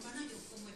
反正就父母